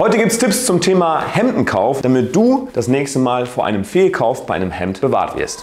Heute gibt es Tipps zum Thema Hemdenkauf, damit du das nächste Mal vor einem Fehlkauf bei einem Hemd bewahrt wirst.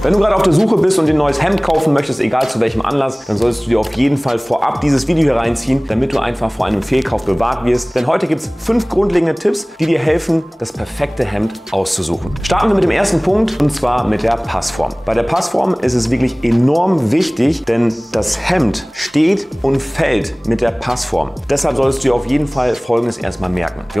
Wenn du gerade auf der Suche bist und dir ein neues Hemd kaufen möchtest, egal zu welchem Anlass, dann solltest du dir auf jeden Fall vorab dieses Video hier reinziehen, damit du einfach vor einem Fehlkauf bewahrt wirst. Denn heute gibt es fünf grundlegende Tipps, die dir helfen, das perfekte Hemd auszusuchen. Starten wir mit dem ersten Punkt und zwar mit der Passform. Bei der Passform ist es wirklich enorm wichtig, denn das Hemd steht und fällt mit der Passform. Deshalb solltest du dir auf jeden Fall Folgendes erstmal merken. Wir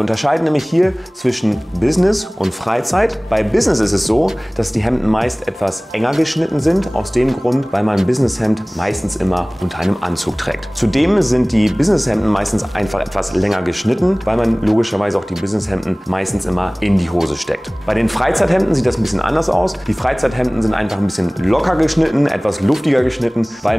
unterscheiden nämlich hier zwischen Business und Freizeit. Bei Business ist es so, dass die Hemden meist etwas enger geschnitten sind, aus dem Grund, weil man ein Businesshemd meistens immer unter einem Anzug trägt. Zudem sind die Businesshemden meistens einfach etwas länger geschnitten, weil man logischerweise auch die Businesshemden meistens immer in die Hose steckt. Bei den Freizeithemden sieht das ein bisschen anders aus. Die Freizeithemden sind einfach ein bisschen locker geschnitten, etwas luftiger geschnitten, weil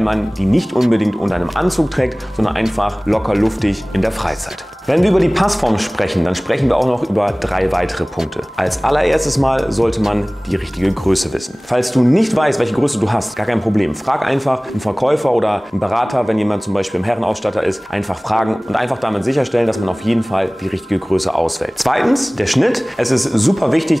man die nicht unbedingt unter einem Anzug trägt, sondern einfach locker luftig in der Freizeit. Wenn wir über die Passform sprechen, dann sprechen wir auch noch über drei weitere Punkte. Als allererstes Mal sollte man die richtige Größe wissen. Falls du nicht weißt, welche Größe du hast, gar kein Problem. Frag einfach einen Verkäufer oder einen Berater, wenn jemand zum Beispiel im Herrenausstatter ist, einfach fragen und einfach damit sicherstellen, dass man auf jeden Fall die richtige Größe auswählt. Zweitens, der Schnitt. Es ist super wichtig,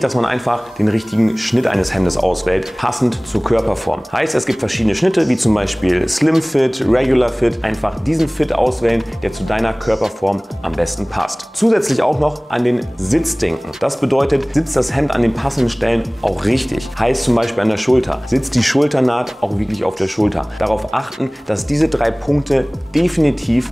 dass man einfach den richtigen Schnitt eines Hemdes auswählt, passend zur Körperform. Heißt, es gibt verschiedene Schnitte, wie zum Beispiel Slim Fit, Regular Fit. Einfach diesen Fit auswählen, der zu deiner Körperform am besten passt. Zusätzlich auch noch an den Sitz denken. Das bedeutet, sitzt das Hemd an den passenden Stellen auch richtig. Heißt zum Beispiel an der Schulter. Sitzt die Schulternaht auch wirklich auf der Schulter. Darauf achten, dass diese drei Punkte definitiv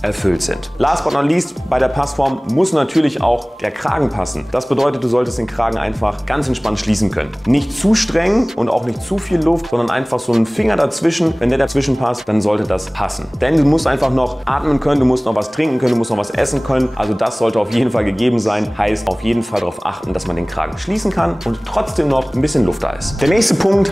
erfüllt sind. Last but not least, bei der Passform muss natürlich auch der Kragen passen. Das bedeutet, du solltest den Kragen einfach ganz entspannt schließen können. Nicht zu streng und auch nicht zu viel Luft, sondern einfach so einen Finger dazwischen. Wenn der dazwischen passt, dann sollte das passen. Denn du musst einfach noch atmen können, du musst noch was trinken können, du musst noch was essen können. Also das sollte auf jeden Fall gegeben sein. Heißt auf jeden Fall darauf achten, dass man den Kragen schließen kann und trotzdem noch ein bisschen Luft da ist. Der nächste Punkt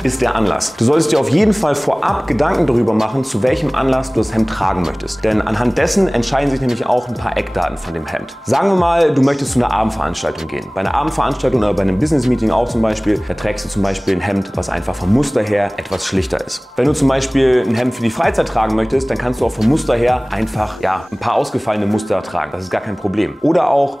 ist der Anlass. Du solltest dir auf jeden Fall vorab Gedanken darüber machen, zu welchem Anlass du das Hemd tragen möchtest. Denn anhand dessen entscheiden sich nämlich auch ein paar Eckdaten von dem Hemd. Sagen wir mal, du möchtest zu einer Abendveranstaltung gehen. Bei einer Abendveranstaltung oder bei einem Business-Meeting auch zum Beispiel, da trägst du zum Beispiel ein Hemd, was einfach vom Muster her etwas schlichter ist. Wenn du zum Beispiel ein Hemd für die Freizeit tragen möchtest, dann kannst du auch vom Muster her einfach ja, ein paar ausgefallene Muster tragen. Das ist gar kein Problem. Oder auch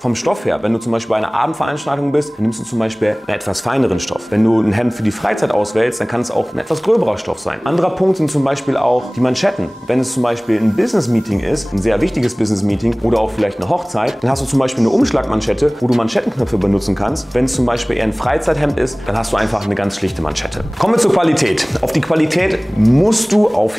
vom Stoff her. Wenn du zum Beispiel bei einer Abendveranstaltung bist, dann nimmst du zum Beispiel einen etwas feineren Stoff. Wenn du ein Hemd für die Freizeit auswählst, dann kann es auch ein etwas gröberer Stoff sein. Anderer Punkt sind zum Beispiel auch die Manschetten. Wenn es zum Beispiel ein Business-Meeting ist, ein sehr wichtiges Business-Meeting oder auch vielleicht eine Hochzeit, dann hast du zum Beispiel eine Umschlagmanschette, wo du Manschettenknöpfe benutzen kannst. Wenn es zum Beispiel eher ein Freizeithemd ist, dann hast du einfach eine ganz schlichte Manschette. Kommen wir zur Qualität. Auf die Qualität musst du auf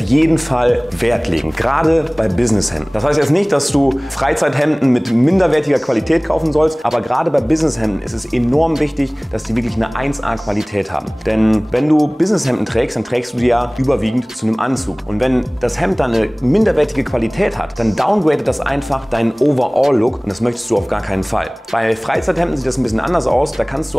jeden Fall Wert legen, gerade bei Businesshemden. Das heißt jetzt nicht, dass du Freizeithemden mit minderwertiger Qualität kaufen sollst, aber gerade bei Businesshemden ist es enorm wichtig, dass die wirklich eine 1A Qualität haben. Denn wenn du Businesshemden trägst, dann trägst du die ja überwiegend zu einem Anzug. Und wenn das Hemd dann eine minderwertige Qualität hat, dann downgradet das einfach deinen Overall-Look und das möchtest du auf gar keinen Fall. Bei Freizeithemden sieht das ein bisschen anders aus. Da kannst du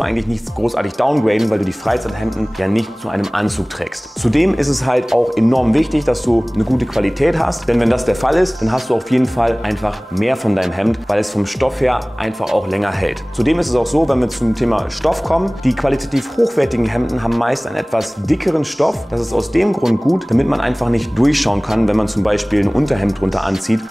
eigentlich nichts großartig downgraden, weil du die Freizeithemden ja nicht zu einem Anzug trägst. Zudem ist es halt auch enorm wichtig, dass du eine gute Qualität hast, denn wenn das der Fall ist, dann hast du auf jeden Fall einfach mehr von deinem Hemd, weil es vom Stoff her einfach auch länger hält. Zudem ist es auch so, wenn wir zum Thema Stoff kommen, die qualitativ hochwertigen Hemden haben meist einen etwas dickeren Stoff. Das ist aus dem Grund gut, damit man einfach nicht durchschauen kann, wenn man zum Beispiel ein Unterhemd drunter anzieht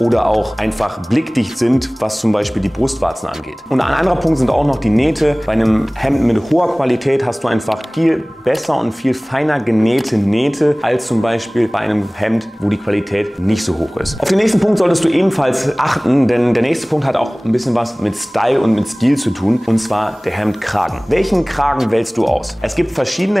oder auch einfach blickdicht sind, was zum Beispiel die Brustwarzen angeht. Und ein anderer Punkt sind auch noch die Nähte. Bei einem Hemd mit hoher Qualität hast du einfach viel besser und viel feiner genähte Nähte als zum Beispiel bei einem Hemd, wo die Qualität nicht so hoch ist. Auf den nächsten Punkt solltest du ebenfalls achten, denn der nächste Punkt hat auch ein bisschen was mit Style und mit Stil zu tun, und zwar der Hemdkragen. Welchen Kragen wählst du aus? Es gibt verschiedene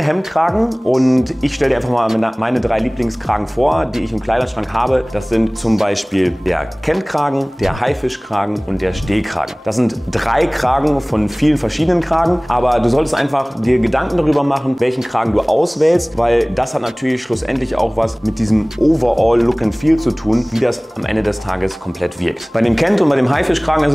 Hemdkragen und ich stelle dir einfach mal meine drei Lieblingskragen vor, die ich im Kleiderschrank habe. Das sind zum Beispiel der Kentkragen, der Haifischkragen und der Stehkragen. Das sind drei Kragen von vielen verschiedenen Kragen, aber du solltest einfach dir Gedanken darüber machen, welchen Kragen du auswählst, weil das hat natürlich schlussendlich auch was mit diesem Overall Look and Feel zu tun, wie das am Ende des Tages komplett wirkt. Bei dem Kent und bei dem Haifischkragen ist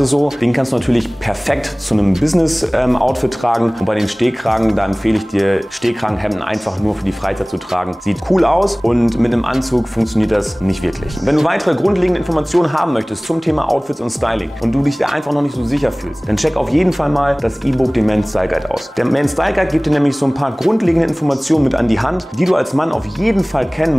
es so, den kannst du natürlich perfekt zu einem Business-Outfit ähm, tragen und bei den Stehkragen, da empfehle ich dir Stehkragenhemden einfach nur für die Freizeit zu tragen. Sieht cool aus und mit einem Anzug funktioniert das nicht wirklich. Wenn du weitere grundlegende Informationen haben möchtest zum Thema Outfits und Styling und du dich da einfach noch nicht so sicher fühlst, dann check auf jeden Fall mal das E-Book, den Men's Style Guide aus. Der Men's Style Guide gibt dir nämlich so ein paar grundlegende Informationen mit an die Hand, die du als Mann auf jeden Fall kennen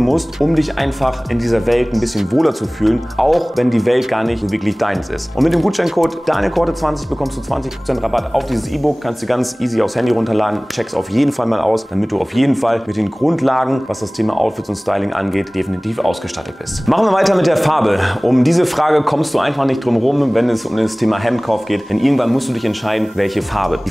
musst, um dich einfach in dieser Welt ein bisschen wohler zu fühlen, auch wenn die Welt gar nicht wirklich deins ist. Und mit dem Gutscheincode DanielKorte20 bekommst du 20% Rabatt auf dieses E-Book, kannst du ganz easy aufs Handy runterladen, check's auf jeden Fall mal aus, damit du auf jeden Fall mit den Grundlagen, was das Thema Outfits und Styling angeht, definitiv ausgestattet bist. Machen wir weiter mit der Farbe. Um diese Frage kommst du einfach nicht drum rum, wenn es um das Thema Hemdkauf geht, denn irgendwann musst du dich entscheiden, welche Farbe. Die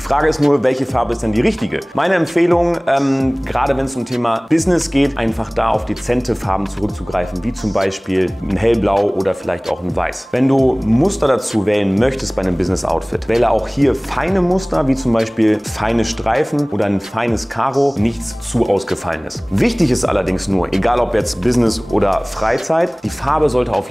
Frage ist nur, welche Farbe ist denn die richtige? Meine Empfehlung, ähm, gerade wenn es um Thema Business geht, einfach da auf dezente Farben zurückzugreifen, wie zum Beispiel ein hellblau oder vielleicht auch ein weiß. Wenn du Muster dazu wählen möchtest bei einem Business-Outfit, wähle auch hier feine Muster, wie zum Beispiel feine Streifen oder ein feines Karo, nichts zu ausgefallenes. Wichtig ist allerdings nur, egal ob jetzt Business oder Freizeit, die Farbe sollte auf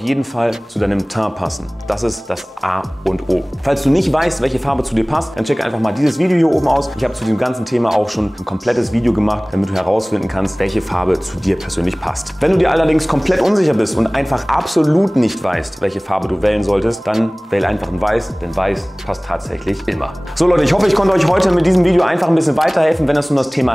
jeden Fall zu deinem Teint passen. Das ist das A und O. Falls du nicht weißt, welche Farbe zu dir passt, dann check einfach mal dieses Video hier oben aus. Ich habe zu dem ganzen Thema auch schon ein komplettes Video gemacht, damit du herausfinden kannst, welche Farbe zu dir persönlich passt. Wenn du dir allerdings komplett unsicher bist und einfach absolut nicht weißt, welche Farbe du wählen solltest, dann wähle einfach ein Weiß, denn Weiß passt tatsächlich immer. So Leute, ich hoffe, ich konnte euch heute mit diesem Video einfach ein bisschen weiterhelfen, wenn es um das Thema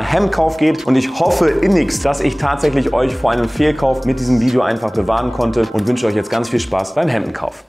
Hemdkauf geht und ich hoffe innigst, dass ich tatsächlich euch vor einem Fehlkauf mit diesem Video einfach bewahren konnte und wünsche euch jetzt ganz viel Spaß beim Hemdenkauf.